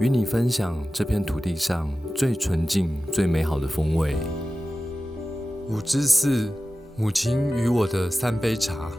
与你分享这片土地上最纯净、最美好的风味。五之四，母亲与我的三杯茶。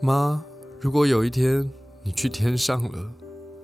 妈，如果有一天你去天上了，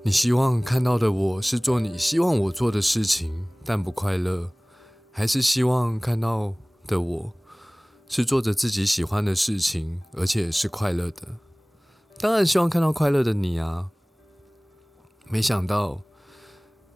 你希望看到的我是做你希望我做的事情，但不快乐，还是希望看到的我是做着自己喜欢的事情，而且是快乐的？当然希望看到快乐的你啊！没想到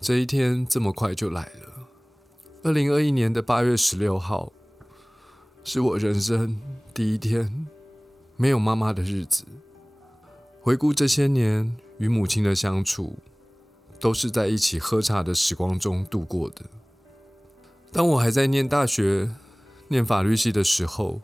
这一天这么快就来了。二零二一年的八月十六号，是我人生第一天没有妈妈的日子。回顾这些年与母亲的相处，都是在一起喝茶的时光中度过的。当我还在念大学、念法律系的时候，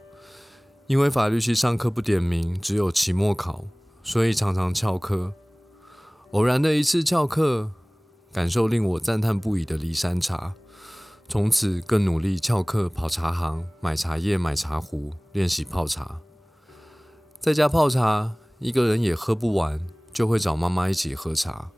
因为法律系上课不点名，只有期末考，所以常常翘课。偶然的一次翘课，感受令我赞叹不已的骊山茶，从此更努力翘课跑茶行买茶叶、买茶壶，练习泡茶。在家泡茶，一个人也喝不完，就会找妈妈一起喝茶。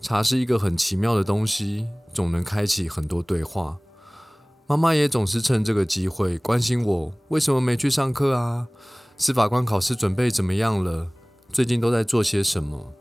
茶是一个很奇妙的东西，总能开启很多对话。妈妈也总是趁这个机会关心我为什么没去上课啊？司法官考试准备怎么样了？最近都在做些什么？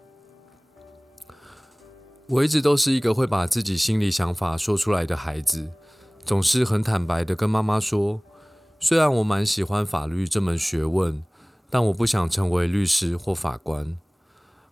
我一直都是一个会把自己心里想法说出来的孩子，总是很坦白的跟妈妈说，虽然我蛮喜欢法律这门学问，但我不想成为律师或法官。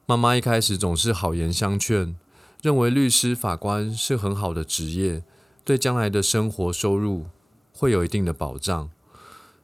妈妈一开始总是好言相劝，认为律师、法官是很好的职业，对将来的生活收入会有一定的保障，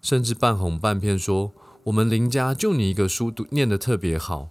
甚至半哄半骗说，我们林家就你一个书读念得特别好，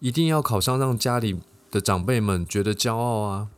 一定要考上让家里。的长辈们觉得骄傲啊！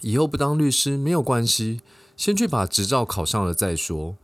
以后不当律师没有关系，先去把执照考上了再说。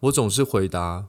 我总是回答：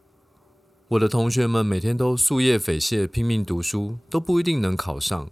我的同学们每天都夙夜匪懈，拼命读书，都不一定能考上。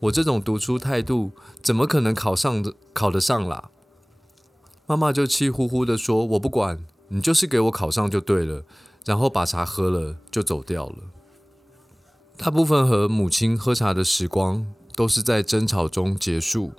我这种读书态度，怎么可能考上的考得上啦？妈妈就气呼呼的说：“我不管你，就是给我考上就对了。”然后把茶喝了，就走掉了。大部分和母亲喝茶的时光。都是在争吵中结束。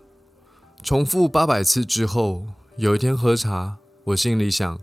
重复八百次之后，有一天喝茶，我心里想：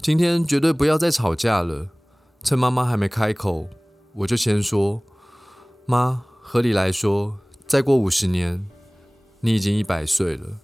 今天绝对不要再吵架了。趁妈妈还没开口，我就先说：“妈，合理来说，再过五十年，你已经一百岁了。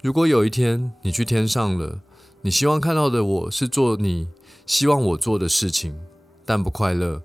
如果有一天你去天上了，你希望看到的我是做你希望我做的事情，但不快乐。”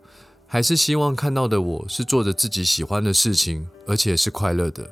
还是希望看到的我是做着自己喜欢的事情，而且是快乐的。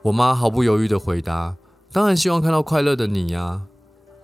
我妈毫不犹豫的回答：“当然希望看到快乐的你呀。”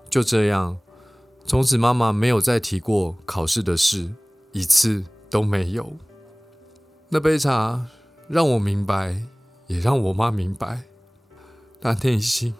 就这样，从此妈妈没有再提过考试的事，一次都没有。那杯茶让我明白，也让我妈明白，她内心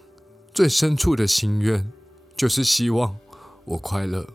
最深处的心愿就是希望我快乐。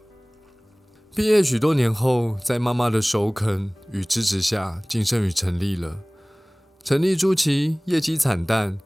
毕业许多年后，在妈妈的首肯与支持下，金盛宇成立了。成立初期业绩惨淡，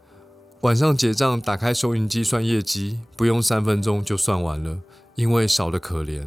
晚上结账打开收银机算业绩，不用三分钟就算完了，因为少得可怜。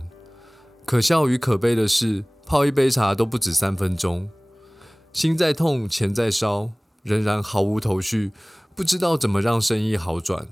可笑与可悲的是，泡一杯茶都不止三分钟。心在痛，钱在烧，仍然毫无头绪，不知道怎么让生意好转。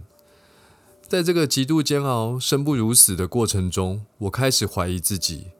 在这个极度煎熬、生不如死的过程中，我开始怀疑自己，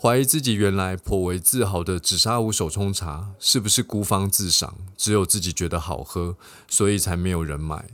怀疑自己原来颇为自豪的紫砂壶手冲茶是不是孤芳自赏，只有自己觉得好喝，所以才没有人买，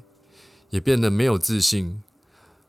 也变得没有自信。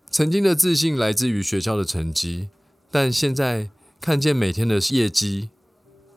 曾经的自信来自于学校的成绩，但现在看见每天的业绩，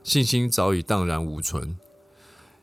信心早已荡然无存。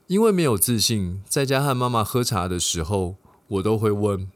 因为没有自信，在家和妈妈喝茶的时候，我都会问。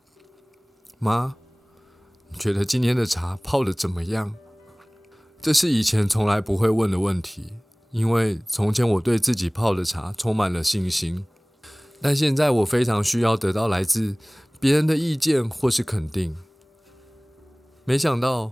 妈，你觉得今天的茶泡的怎么样？这是以前从来不会问的问题，因为从前我对自己泡的茶充满了信心，但现在我非常需要得到来自别人的意见或是肯定。没想到，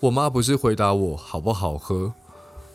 我妈不是回答我好不好喝，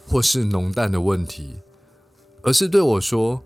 或是浓淡的问题，而是对我说：“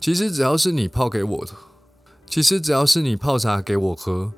其实只要是你泡给我的，其实只要是你泡茶给我喝，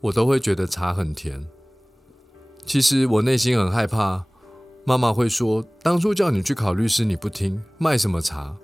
我都会觉得茶很甜。”其实我内心很害怕，妈妈会说：“当初叫你去考律师，你不听，卖什么茶？”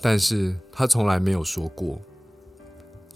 但是她从来没有说过。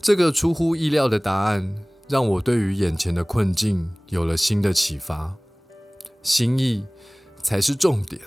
这个出乎意料的答案。让我对于眼前的困境有了新的启发，心意才是重点。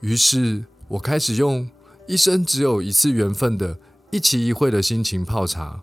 于是我开始用一生只有一次缘分的一期一会的心情泡茶。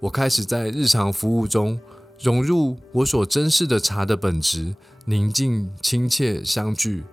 我开始在日常服务中融入我所珍视的茶的本质：宁静、亲切、相聚。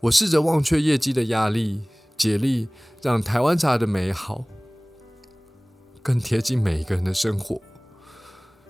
我试着忘却业绩的压力，竭力让台湾茶的美好更贴近每一个人的生活。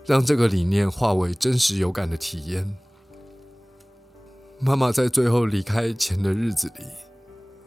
让这个理念化为真实有感的体验。妈妈在最后离开前的日子里，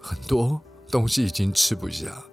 很多东西已经吃不下。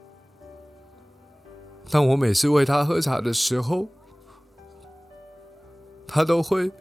当我每次喂她喝茶的时候，他都会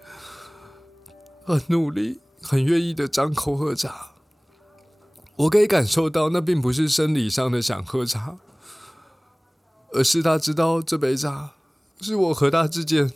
很努力、很愿意的张口喝茶。我可以感受到，那并不是生理上的想喝茶，而是他知道这杯茶。是我和他之间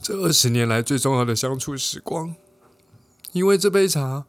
这二十年来最重要的相处时光，因为这杯茶，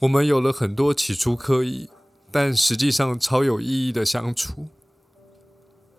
我们有了很多起初刻意，但实际上超有意义的相处。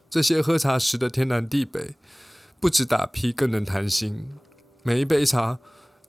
这些喝茶时的天南地北，不止打屁，更能谈心。每一杯茶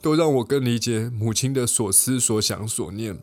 都让我更理解母亲的所思所想所念，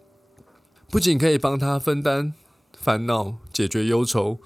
不仅可以帮她分担烦恼，解决忧愁。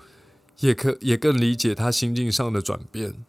也可也更理解她心境上的转变，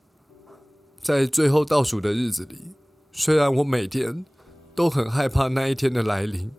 在最后倒数的日子里，虽然我每天都很害怕那一天的来临，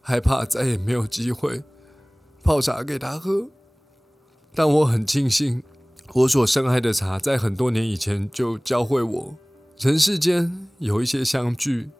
害怕再也没有机会泡茶给她喝，但我很庆幸，我所深爱的茶在很多年以前就教会我，人世间有一些相聚，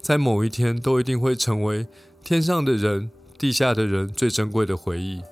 在某一天都一定会成为天上的人、地下的人最珍贵的回忆。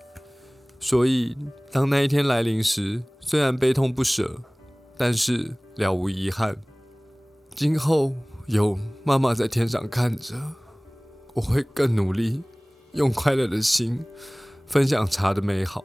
所以，当那一天来临时，虽然悲痛不舍，但是了无遗憾。今后有妈妈在天上看着，我会更努力，用快乐的心分享茶的美好。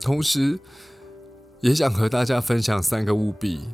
同时，也想和大家分享三个务必：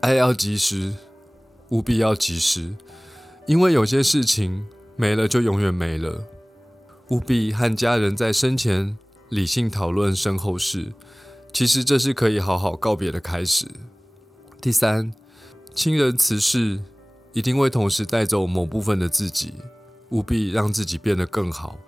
爱要及时，务必要及时，因为有些事情没了就永远没了。务必和家人在生前。理性讨论身后事，其实这是可以好好告别的开始。第三，亲人辞世一定会同时带走某部分的自己，务必让自己变得更好，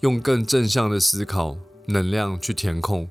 用更正向的思考能量去填空，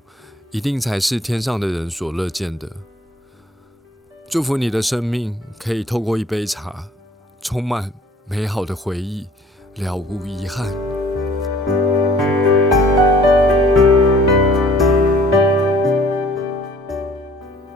一定才是天上的人所乐见的。祝福你的生命可以透过一杯茶，充满美好的回忆，了无遗憾。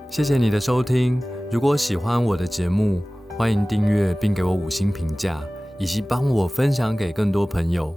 谢谢你的收听。如果喜欢我的节目，欢迎订阅并给我五星评价，以及帮我分享给更多朋友。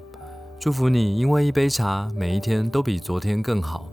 祝福你，因为一杯茶，每一天都比昨天更好。